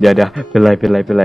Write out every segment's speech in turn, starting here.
เดี๋ยวเดี๋ยวเป็นไรเป็นไรเป็นไร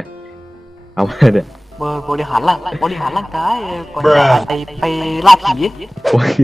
เอามาเดี๋ยวเบอร์บริหารร่างบริหารร่างกายเออก่อนจะไปไปล่าผีโอเค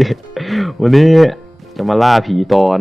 วันนี้จะมาล่าผีตอน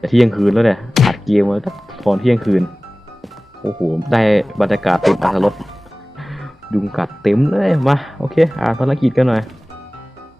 จะเที่ยงคืนแล้วเนี่ยอัดเกมมาสักตอนเที่ยงคืนโอ้โหได้บรรยากาศเต็มอัตรสยุงกัดเต็มเลยมาโอเคอ่านภารกิจกันหน่อย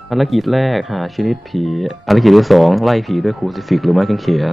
ภารกิจแรกหาชนิดผีภารกิจที่สองไล่ผีด้วยครูซิฟิกหรือไม้กางเขน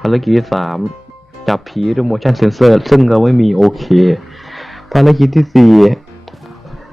ภารกิจที่สาม จับผีด้วย motion sensor ซึ่งเราไม่มีโอเค ภารกิจที่สี่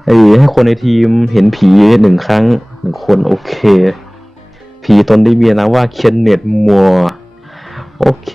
ไอ้ให้คนในทีมเห็นผีหนึ่งครั้งหนึ่งคนโอเค ผีตนได้มีนามว่าเคนเนตมัวโอเค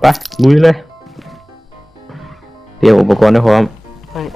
ไปลุยเลย เตรียมอุปกรณ์ให้พร้อมเฮ้ย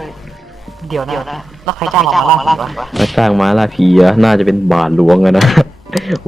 เดี๋ยวนะแล้วใครจ้างเรามาล่าผีวะมาจ้างมาล่าผีอะน่าจะเป็นบาทหลวงอะนะ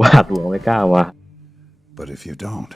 บาทหลวงไม่กล้ามา But if you don't,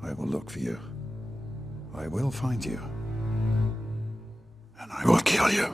I will look for you. I will find you. And I will kill you.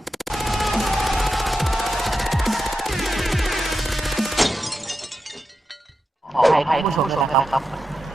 ขออภัยใครผู้ชมด้วยนะครับ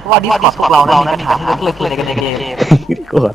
ว่าดิสคอร์ดพวกเราเรามีปัญหาลึกๆเลยกันในเกมดิสคอร์ด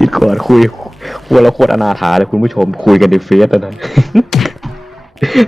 ดิสคอร์ดคุยคุยแล้วโคตรอนาถาเลยคุณผู้ชมคุยกันในเฟซตอนนั้น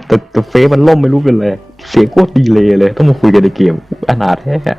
แต่แต่เฟซมันล่มไม่รู้เป็นไร เสียงโคตรดีเลยเลย ต้องมาคุยกันในเกมอนาถแท้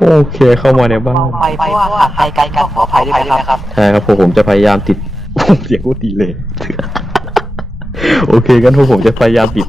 โอเคเข้ามาในบ้านไปเพราะว่าห่างไกลกันขออภัยด้วยนะครับใช่ครับผมจะพยายามติดเสียงโคตรดีเลย โอเคกันพวกผมจะพยายามติด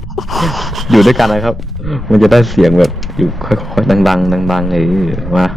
อยู่ด้วยกันนะครับ มันจะได้เสียงแบบอยู่ค่อยๆดังๆดังๆเลยมา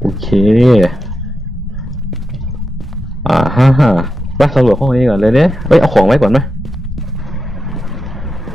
โอเค อ่าฮ่าฮ่าไปสำรวจห้องนี้ก่อนเลยเนี่ยเอ้ยเอาของไว้ก่อนไหม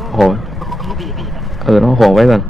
โอ้โห เออต้องเอาของไว้ก่อน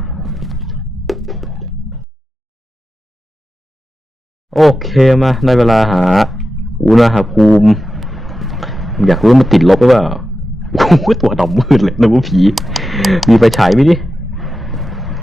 โอเคมาได้เวลาหา อุณหภูมิ อยากรู้ว่ามันติดลบหรือเปล่าโอ้โหตัวดำมืดเลยนึกว่าผี มีไฟฉายไหมดิ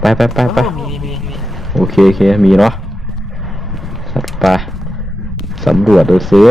ไปไปไปไปมีมีมีโอเคโอเคมีเนาะสัตว์ไปสำรวจดูซิ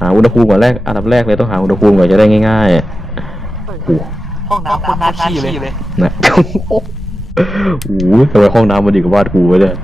หาอุณหภูมิก่อนแรกอันดับแรกเลยต้องหาอุณหภูมิก่อนจะได้ง่ายๆโอ้โหห้องน้ำคนน่าขี้เลยนะโอ้โหทำไมห้องน้ำมันดีกว่าบ้านกูวะเนี่ย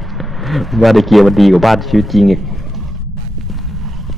บ้านในเกียร์มันดีกว่าบ้านชีวิตจริงอีก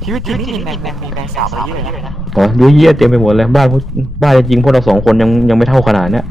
ชีวิตจริงนี่มีแมงแมงมีแมงสาบอะไรเยอะเลยนะอ๋อเยอะแยะเต็มไปหมดเลยบ้านพวกบ้านจริงๆพวกเราสองคนยังยังไม่เท่าขนาดเนี้ย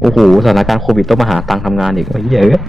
โอ้โหสถานการณ์โควิดต้องมาหาตังค์ทำงานอีกไอ้เหี้ยเอะ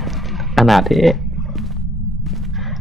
ขนาดเท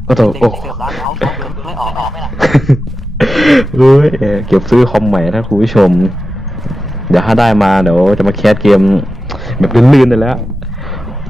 ก็ต้องเด็กโอ้เสิร์ฟร้านเขาเขาเกิดไม่ออกออกไม่ล่ะเฮ้ยเก็บซื้อคอมใหม่นะคุณผู้ชม เดี๋ยวถ้าได้มาเดี๋ยวจะมาแคสเกมแบบลื่นๆเลยแล้ว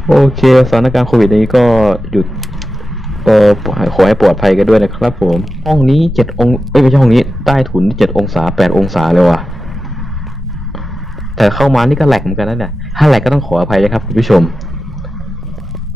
โอเคสถานการณ์โควิดนี้ก็หยุดเออขอให้ปลอดภัยกันด้วยนะครับผม ห้องนี้เจ็ดองเอ้ยไม่ใช่ห้องนี้ใต้ถุนเจ็ดองศาแปดองศาเลยว่ะ แต่เข้ามานี่ก็แหลกเหมือนกันนะเนี่ยถ้าแหลกก็ต้องขออภัยนะครับคุณผู้ชม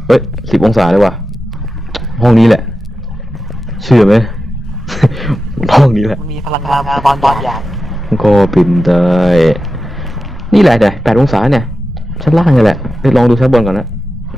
เฮ้ยสิบองศาเลยว่ะ ห้องนี้แหละ เชื่อไหมห้องนี้แหละ มีพลังงานบางบางอย่าง ก็เป็นได้ นี่แหละเดี๋ยวแปดองศาเนี่ย ชั้นล่างนี่แหละไปลองดูชั้นบนก่อนนะ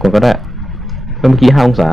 ก่อนก็ได้ เมื่อกี้ห้าองศา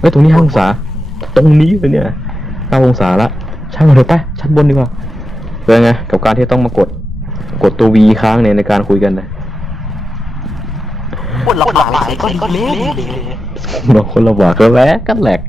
เฮ้ยตรงนี้ห้าองศา ตรงนี้เลยเนี่ยห้าองศาละช่างมันเถอะไปชั้นบนดีกว่าเป็นไงกับการที่ต้องมากดกดตัววีค้างเนี่ยในการคุยกันนะปวดลำบากเลยก็ดีเลยบางคนลำบากก็แหลกก็แหลก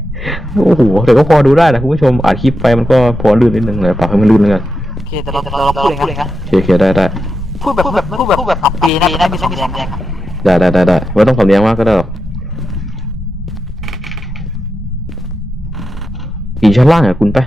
โอ้โหแต่ก็พอดูได้นะคุณผู้ชมอัดคลิปไปมันก็พอลื่นนิดนึงเลยปรับให้มันลื่นแล้วกันโอ เคแต่เราแต่เราพูดเลยนะโอเคโอเคได้ได้พูดแบบพูดแบบพูดแบบพูดแบบอับปีนะนะมีสองแดงได้ได้ได้ได้ไม่ต้องสำเนียงมากก็ได้หรอกผีชั้นล่างอะคุณไป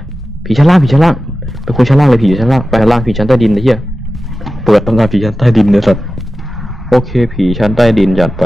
ผีชั้นล่างผีชั้นล่างเป็นคนชั้นล่างเลยผีอยู่ชั้นล่างไปชั้นล่างผีชั้นใต้ดินนะเฮียเปิดตำนานผีชั้นใต้ดินเนี่ยสัตว์โอเค ผีชั้นใต้ดินจัดไป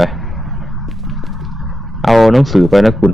เอาหนังสือไปนะคุณ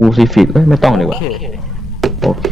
อูซิฟิกเอ้ยไม่ต้องดีโอกว่าเคโอเค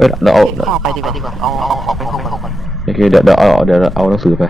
เอ้ยเดี๋ยวเอาเข้าไปดีกว่าดีกว่าเอาเอาออกไปห้องก่อนโอเคเดี๋ยวเดี๋ยวเอาเดี๋ยวเอาหนังสือไป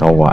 เอาไหว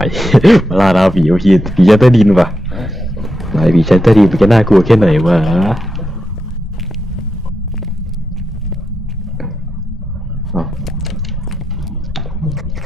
มาล่าดาวผีผีผีชั้นใต้ดินปะไหนผีชั้นใต้ดินมันจะน่ากลัวแค่ไหนวะอ้าว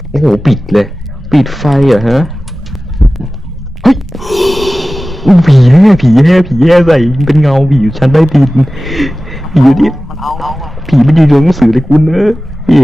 โอ้โหปิดเลย ปิดไฟเหรอฮะเฮ้ยอู้ ผีแน่ผีแน่ผีแน่ใส่เป็นเงาผีอยู่ชั้นใต้ดินผีอยู่ที่มันเอาเอาอะผีมันยืนอยู่ในหนังสือเลยคุณเนอะพี่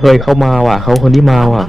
เฮ้ยเข้ามาว่ะ เขาคนที่มาว่ะ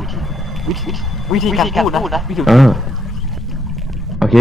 วิธีวิธีการพูดนะวิธีอ่า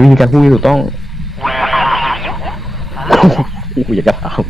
วิธีการพูดที่ถูกต้องกูอยากจะถาม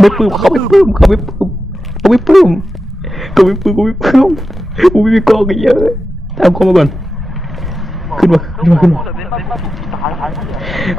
ไม่ปลื้มเขาไม่ปลื้มเขาไม่ปลื้มเขาไม่ปลื้มเขาไม่ปลื้มเขาไม่ปลื้ม กูไม่มีกล้องกันเยอะตามเขามาก่อน ขึ้นมาขึ้นมาขึ้นมา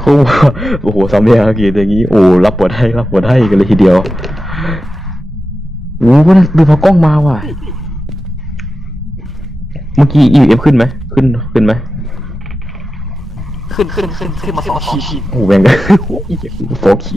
เขาบอกว่าโอ้โหสามเนี่ยเกียรติอย่างนี้โอ้รับบทให้รับบทให้กันเลยทีเดียวโอ้โหนะดูพอกล้องมาว่ะ เมื่อกี้ EF ขึ้นไหมขึ้นขึ้นไหมขึ้นขึ้นขึ้นขึ้นมาสองขีดโอ้โหแบงกันโอ้ยโฟกี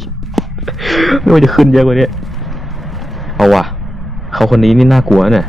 ไม่ว่าจะขึ้นเยอะกว่านี้เอาว่ะ เขาคนนี้นี่น่ากลัวเนี่ย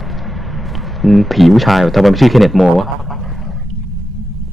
อืมผีผู้ชายว่ะทำไมมันชื่อเคนเนตโมวะ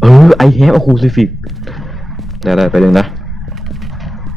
เออไอแฮปอะคูซิฟิกได้ได้ไปเลยนะ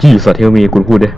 จีสเทลมีคุณพูดดิ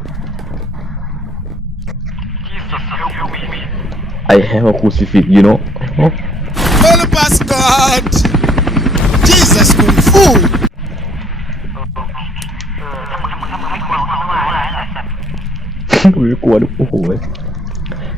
ไอแฮปอะคูซิฟิก you know Holy bastard! Jesus Kung Fu! อุ้ยกลัวดิโอ้โห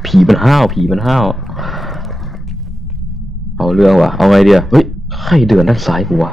ผีมันห้าว ผีมันห้าว เอาเรื่องว่ะ เอาไงเดียเฮ้ย ใครเดินด้านซ้ายกูวะ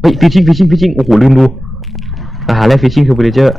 เฮ้ยฟิชชิงฟิชชิงฟิชชิงโอ้โห ลืมดู อาหารแรกฟิชชิงคือเบรเจอร์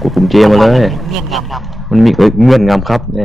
กดปุ่มเจมาเลยเงียบงับงับมันมีเอ้ยเงื่อนงำครับแหม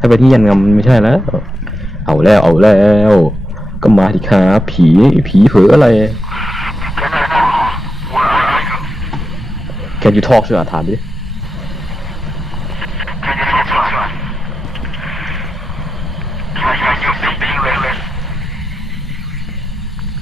ถ้าไปที่ยันงำมันไม่ใช่แล้ว เอาแล้ว เอาแล้ว ก็มาดิครับผี ผีเผลออะไร Can you talk ช่วยอะถามดิ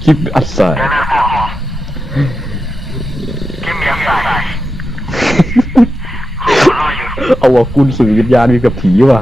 Keep outside. Keep me outside. เอาว่าคุณสื่อวิญญาณมีกับผีว่ะ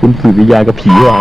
คุณสื่อวิญญาณกับผีว่ะ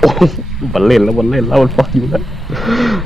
โอ้ยมันเล่นแล้วมันเล่นแล้วมันฟังอยู่แล้ว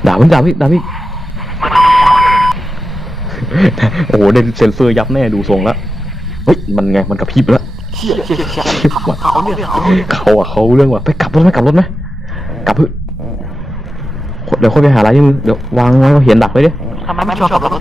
ด่ามันด่าพี่ด่าพี่โอ้โหเด่นเซนเซอร์ยับแน่ดูทรงล้วเฮ้ยมันไงมันกระพริบแล้วเชี่ยเชี่ยเชี่ยเขาเนี่ยเขาเขาอะเขาเรื่องว่ะไปกลับรถไหมกลับรถไหมกลับเถอะ เดี๋ยวค่อยไปหาอะไรที่มึงเดี๋ยววางไว้ก็เห็นดักไว้ดิทำไมไม่ชวนกับรถ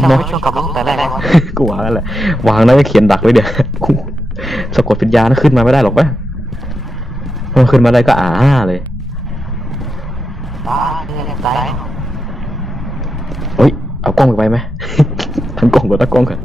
ทำไมไม่ชวนกับรถตั้งแต่แรกวะกูวางนั่นแหละวางแล้วก็เขียนดักไว้เดี๋ยวกูสะกดวิญญาณขึ้นมาไม่ได้หรอกปะพอขึ้นมาได้ก็อ่าเลยตายเนี่ยตายเฮ้ยเอากล้องไปไหมทั้งกล้องกับตากล้องกัน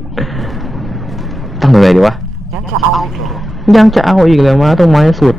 ตั้งตรงไหนดีวะยังจะเอาอีกเหรอยังจะเอาอีกเลยมาต้องไม้สุด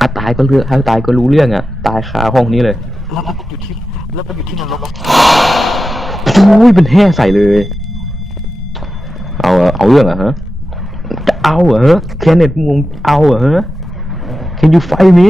อะตายก็เรื่องถ้าตายก็รู้เรื่องอะ ตายคาห้องนี้เลย แล้วมันอยู่ที่แล้วมันอยู่ที่นรกโอ้ยเป็นแห่ใส่เลย เอาเอาเรื่องเหรอะฮะจะเอาเหรอฮะแค่เน็ตมึงเอาเหรอฮะ Can you fight me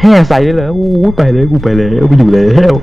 แห่ใส่เลยเหรอโอ้ยไปเลยกูไปเลยกูอยู่แล้ว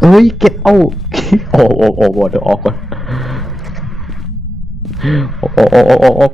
เอ้ยเก็บเอาออกออกออกก่อนเดี๋ยวออกก่อนออกออกออกออกออกออก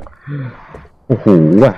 โอ้โหว่ะ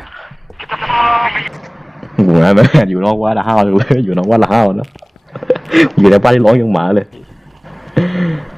โอ้โหแม่อยู่นอกวัดละห้าวเลยอยู่นอกวัดละห้าวนะอยู่ในบ้านที่ร้องอยังหมาเลย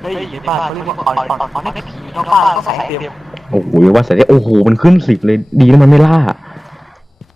เฮ้ยในบ้านเขาเรียกว่าอ่อยอ่อยอ่อยนี่ผีนอกบ้านก็ใส่เต็มโอ้โหว่าใส่ได้โอ้โหมันขึ้นสิบเลยดีนะมันไม่ล่า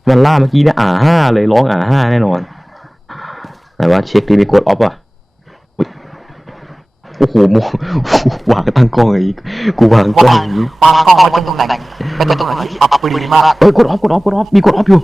มันล่าเมื่อกี้เนี่ยอ่าห้าเลยร้องอ่าห้าแน่นอนไหนว่าเช็คดีมีกดออฟอะอุ๊ยโอ้โหโมวางตั้งกล้องอีกกูวางกล้องวางอย่างนี้วางกล้องไว้ตรงไหนเป็นตรงไหนที่อับปรีมากเอ้ยกดออฟกดออฟกดออฟมีกดออฟอยู่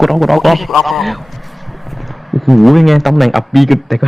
กดออฟกดออฟกดออฟเอาเอาโอ้โหเป็นไงตำแหน่งอับปีกันแต่ก็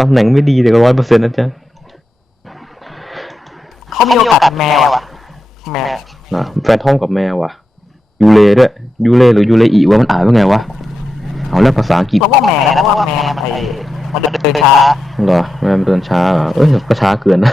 ตำแหน่งไม่ดีแต่ก็ร้อยเปอร์เซ็นต์นะจ๊ะเขามีโอกาสแมวอะแมวนะแฟนท่อมกับแมวอะ ยูเลด้วย ยูเลหรือยูเลอีวะมันอ่านว่าไงวะ เอาแล้วภาษาอังกฤษเพราะว่าแมวนะว่าแมวมันไอ้มันเดินช้าเหรอแม่มันเดินช้าเหรอเอ้ยก็ช้าเกินนะ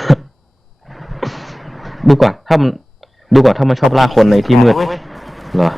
ดูก่อนถ้ามันดูก่อนถ้ามันชอบล่าคนในที่มืดเหรอ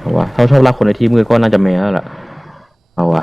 เอาวะถ้ามันชอบล่าคนในที่มืดก็น่าจะแมวแล้วล่ะ เอาวะ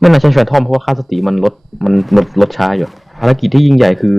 ไม่น่าใช่แฟนทอมเพราะว่าค่าสติมันลดมันลดลดช้าอยู่ภารกิจที่ยิ่งใหญ่คือ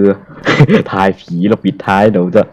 ถ่ายผีเราปิดท้ายเดี๋ยวจะ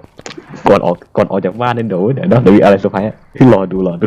ก่อนออกก่อนออกจากบ้านเนี่ยเดี๋ยวเดี๋ยวเดี๋ยวมีอะไรเซอร์ไพรส์ให้รอดูรอดู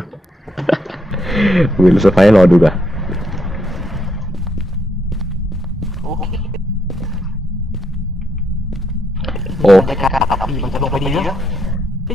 มีเซอร์ไพรส์ให้รอดูกันโอเคโอ้บรรยากาศอับปีมันจะลงไปดีเนาะ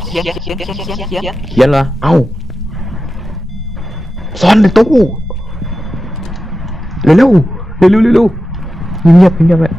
เขียนเขียนเขียนเขียนเขียนเขียนเขียนเหรอเอ้า ซ่อนในตู้เร็วเร็วเร็วเร็วเงียบเงียบเลย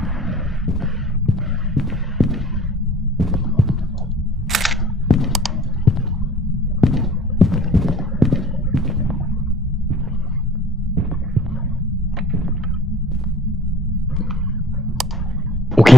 โอเค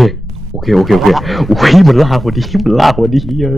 โอเคโอเคโอุ้ยมันล่าพอดีมันล่าพอดีเยอะ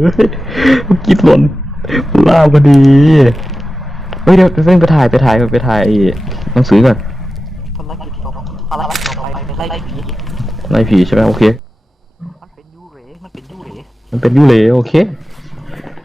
เมื่กี้หล่นล่าพอดี เฮ้ยเดี๋ยวเร่งไปถ่ายไปถ่ายไปถ่ายไอ้หนังสือก่อนภารกิจต่อภารกิจต่อไปเป็นไล่ผีไล่ผีใช่ไหมโอเค มันเป็นยูเรมันเป็นยูเรมันเป็นยูเลโอเค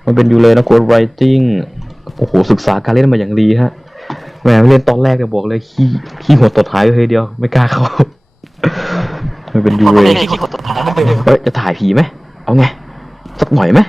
มันเป็นยูเลนะโกดไรติงโอ้โหศึกษาการเล่นมาอย่างดีฮะแหมเล่นตอนแรกเนี่ยบอกเลยขี้ขี้หัวตดหายเลยเดียวไม่กล้าเข้ามันเป็นยูเลเป็นที่กดตัวท้ยจะถ่ายผีไหมเอาไงสักหน่อยไหม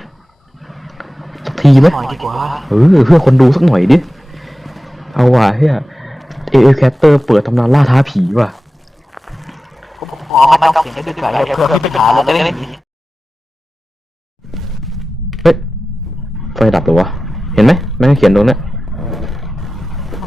สักทีไหมเออเพื่อคนดูสักหน่อยดิ เอาว่ะเฮียเอเอแคสเตอร์เปิดตำนานล่าท้าผีว่ะผมขอมาเดาเสียงได้ด้วยกันเผื่อพี่เป็นหาเราจะได้ผีเฮ้ยไฟดับเหรอวะ เห็นไหมแม่งเขียนตรงเนี้ย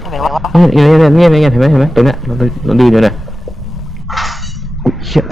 อะไรวะเนี่ยเนี่ยเนี่ยเนี่ยเนี่ยเห็นไหมเห็นไหมตรงเนี้ยเราเราดูอยู่เนี่ยอุ๊ยเชี่ย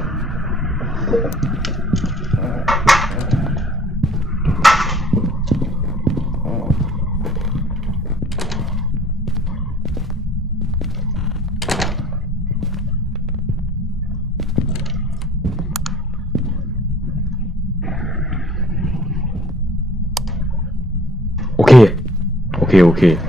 โอเค โอเคโอเค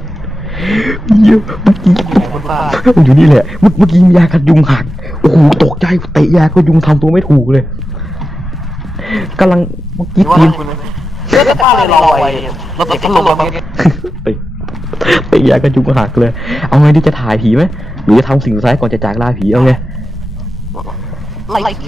เหี้ยเมื่อกี้อยู่ไหนบนบ้านมันอยู่นี่แหละ เมื่อเมื่อกี้ยากันยุงหัก โอ้โหตกใจเตะยากันยุงทำตัวไม่ถูกเลยกำลังเมื่อหรืกี้อว่าทีมคุณเลือดป้าเลยรอไว้เราติดพัดลมมาเตะเตะยากันยุงหักเลย เอาไงดีจะถ่ายผีไหมหรือจะทำสิ่งสุดท้ายก่อนจะจากลาผีเอาไงไล่ผี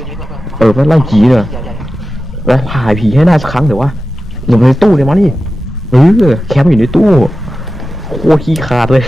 เออไม่ไล่ผีเนอะแล้วถ่ายผีให้ได้สักครั้งเดี๋ยววะอยู่ในตู้เนี่ยมานี่เออแคมป์อยู่ในตู้ โคตรขี้ขาดเลย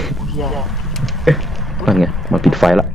นั่นไงมาปิดไฟละ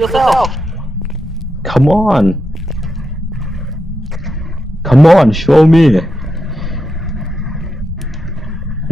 yourself Come on Come on show me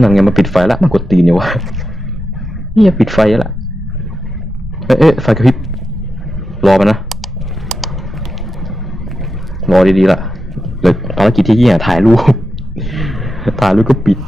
นั่นไงมาปิดไฟละมันกดตีนเนี่ยวะเนี่ยปิดไฟแล้วล่ะเอ๊ะเอ๊ะไฟกระพริบรอมันนะรอดีๆละ เลือภารกิจที่ยี่ถ่ายรูป ถ่ายรูปก็ปิด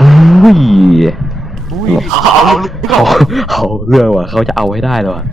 อุ้ยเขาเขาเขาเรื่องว่ะเขาจะเอาให้ได้เลยว่ะ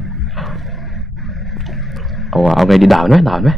เอาว่ะเอาไงดีด่ามันไหมด่ามันไหม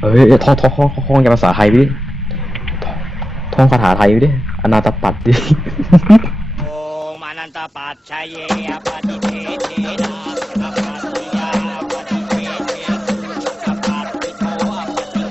เฮ้ยเอ้ยท่องท่องท่องท่องภาษาไทยไปดิท่องคาถาไทยไปดิอนาตปัดดิ ตปัจชัยเยปฏิเทเทนะอปัตติยาปฏิเทเทอปัตติโตอปฏิ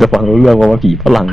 จะฟังรู้เรื่องว่าว่าผีฝรั่ง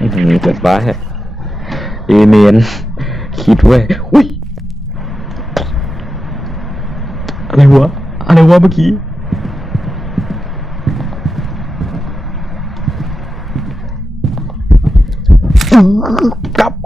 อื้อหือเกิดบ้าฮะเอเมนคิดเว้ยอุ้ยอะไรวะอะไรวะเมื่อกี้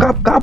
กลับกลับ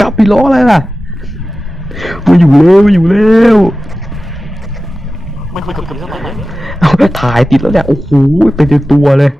กลับพี่ล้ออะไรล่ะมาอยู่เร็วมาอยู่เร็วมันคุยกับผีเท่าไหร่เอาถ่ายติดแล้วเนี่ยโอ้โหเต็มตัวเลย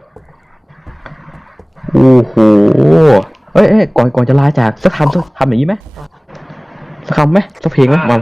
โอ้โหเอ้ยเอ้ยก่อนก่อนจะลาจากสักคำสักคำอย่างนี้ไหมสักคำไหมสักเพลงไหมมา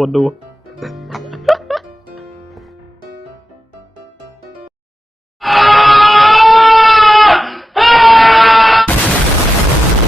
คนสงสารคนดู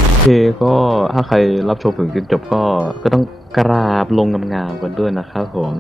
โอเคก็ถ้าใครรับชมถึงจนจบก็ก็ต้องกราบลงงามๆกันด้วยนะครับผม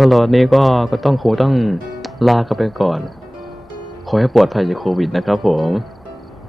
ตลอดนี้ก็ก็ต้องคงต้องลากันไปก่อน ขอให้ปลอดภัยจากโควิดนะครับผม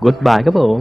Goodbye ครับผม